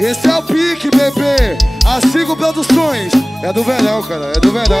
Esse é o pique, bebê. A Cinco Produções. É do verão, cara. É do verão.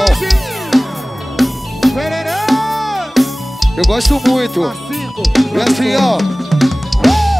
Eu gosto muito. É assim, ó.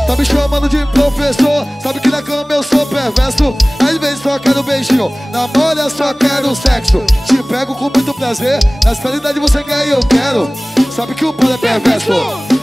Tá me chamando de professor Sabe que na cama eu sou perverso Às vezes só quero beijinho Na mole só quero sexo Te pego com muito prazer Na realidade você quer e eu quero Sabe que o pano é perverso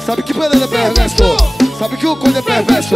Sabe que o pano é perverso Sabe que o corno é perverso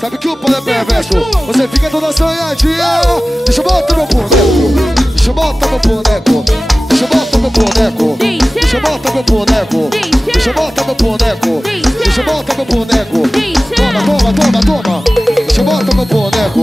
Sabe que o pano é perverso Você fica toda sonhadinha Deixa eu botar meu boneco Deixa eu botar meu boneco Deixa eu botar meu boneco Deixa eu botar meu boneco Deixa eu botar meu boneco Deixa eu botar meu boneco Toma, toma, toma, toma Deixa eu botar meu boneco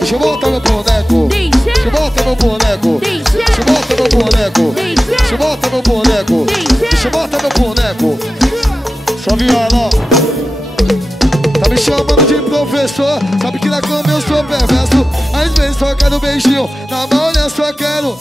Deixa eu botar meu boneco Deixa eu botar meu boneco Deixa eu botar meu boneco Deixa eu botar meu boneco Deixa eu botar meu boneco Só viola professor. Sabe que na cama eu sou perverso Às vezes só quero beijinho. Na mão eu só quero